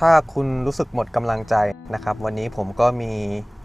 ถ้าคุณรู้สึกหมดกำลังใจนะครับ วันนี้ผมก็มี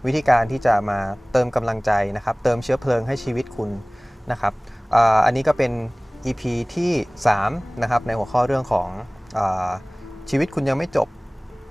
วิธีการที่จะมาเติมกำลังใจนะครับ เติมเชื้อเพลิงให้ชีวิตคุณนะครับอันนี้ก็เป็น EP ที่ 3 นะครับ ในหัวข้อเรื่องของอชีวิตคุณยังไม่จบ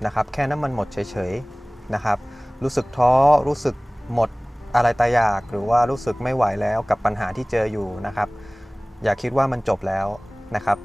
นะครับ แค่น้ำมันหมดเฉยๆนะครับ รู้สึกท้อรู้สึกหมดอะไรตายอยาก หรือว่ารู้สึกไม่ไหวแล้วกับปัญหาที่เจออยู่นะครับ อย่าคิดว่ามันจบแล้วนะครับ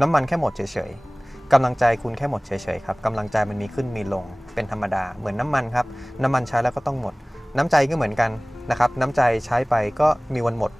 น้ำมันแค่หมดเฉยๆ กำลังใจคุณแค่หมดเฉยๆครับกำลังใจมันมีขึ้นมีลงเป็นธรรมดา เหมือนน้ำมันครับ น้ำมันใช้แล้วก็ต้องหมด น้ำใจก็เหมือนกันนะครับ น้ำใจใช้ไปก็มีวันหมด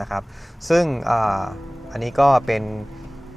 นะครับ ซึ่งออันนี้ก็เป็น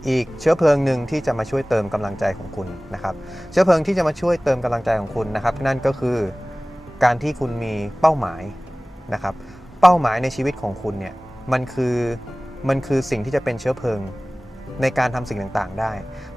อีกเชื้อเพลิงหนึ่งที่จะมาช่วยเติมกำลังใจของคุณนะครับ เชื้อเพลิงที่จะมาช่วยเติมกำลังใจของคุณนะครับ นั่นก็คือการที่คุณมีเป้าหมายนะครับ เป้าหมายในชีวิตของคุณเนี่ยมันคือมันคือสิ่งที่จะเป็นเชื้อเพลิง ในการทำสิ่งต่างๆได้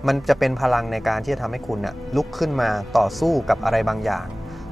มันจะเป็นพลังในการที่จะทำให้คุณน่ะลุกขึ้นมาต่อสู้กับอะไรบางอย่าง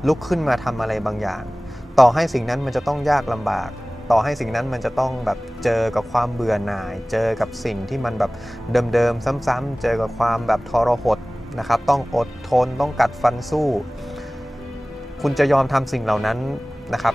ลุกขึ้นมาทำอะไรบางอย่าง ต่อให้สิ่งนั้นมันจะต้องยากลำบาก ต่อให้สิ่งนั้นมันจะต้องแบบเจอกับความเบื่อหน่าย เจอกับสิ่งที่มันแบบเดิมๆซ้ำๆเจอกับความแบบทรหดนะครับ ต้องอดทนต้องกัดฟันสู้ คุณจะยอมทำสิ่งเหล่านั้นนะครับ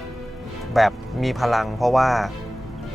แบบมีพลังเพราะว่า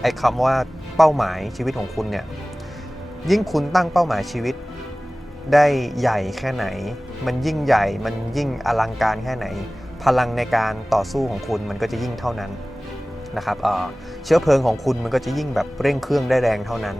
ไอ้คำว่าเป้าหมายชีวิตของคุณเนี่ย ยิ่งคุณตั้งเป้าหมายชีวิต ได้ใหญ่แค่ไหน มันยิ่งใหญ่ มันยิ่งอลังการแค่ไหน พลังในการต่อสู้ของคุณมันก็จะยิ่งเท่านั้นนะครับเชื้อเพลิงของคุณมันก็จะยิ่งแบบเร่งเครื่องได้แรงเท่านั้น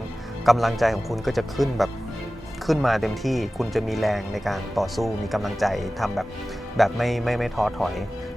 กำลังใจของคุณก็จะขึ้นแบบขึ้นมาเต็มที่คุณจะมีแรงในการต่อสู้มีกำลังใจทำแบบแบบไม่ไม่ไม่ท้อถอย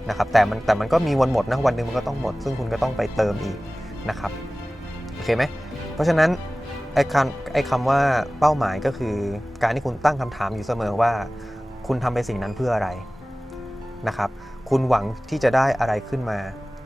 นะครับแต่มันแต่มันก็มีวันหมดนะวันหนึ่งมันก็ต้องหมด ซึ่งคุณก็ต้องไปเติมอีกนะครับโอเคไหมเพราะฉะนั้น ไอ้คำไอ้คำว่าเป้าหมายก็คือ การที่คุณตั้งคำถามอยู่เสมอว่า คุณทำไปสิ่งนั้นเพื่ออะไรนะครับ คุณหวังที่จะได้อะไรขึ้นมา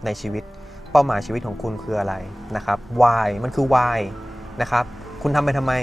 ในชีวิต เป้าหมายชีวิตของคุณคืออะไรนะครับ why มันคือ why นะครับ คุณทำไปทำไม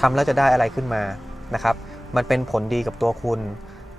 ทำแล้วจะได้อะไรขึ้นมานะครับ มันเป็นผลดีกับตัวคุณ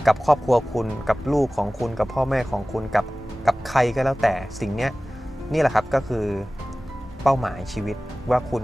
กับครอบครัวคุณ กับลูกของคุณ กับพ่อแม่ของคุณ กับกับใครก็แล้วแต่สิ่งเนี้ยนี่แหละครับก็คือ เป้าหมายชีวิต ว่าคุณ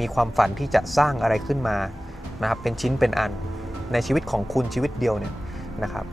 มีความฝันที่จะสร้างอะไรขึ้นมานะครับเป็นชิ้นเป็นอันในชีวิตของคุณชีวิตเดียวเนี่ยนะครับ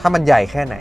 ถ้ามันใหญ่แค่ไหน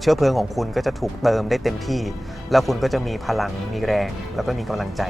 เชื้อเพลิงของคุณก็จะถูกเติมได้เต็มที่ แล้วคุณก็จะมีพลังมีแรง แล้วก็มีกำลังใจ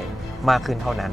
มากขึ้นเท่านั้น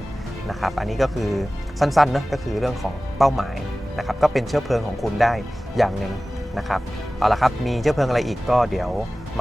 นะครับ อันนี้ก็คือสั้นๆเนอะก็คือเรื่องของเป้าหมายนะครับ ก็เป็นเชื้อเพลิงของคุณได้อย่างหนึ่งนะครับเอาละครับมีเชื้อเพลิงอะไรอีกก็เดี๋ยว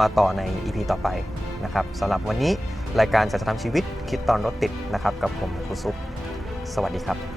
มาต่อใน EP ต่อไปนะครับสำหรับวันนี้รายการสัจะทำชีวิตคิดตอนรถติดนะครับ กับผมครูซุป สวัสดีครับ